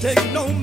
take no